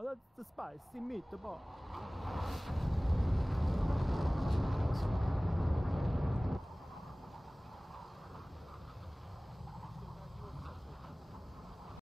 Oh, that's the spicy meatball.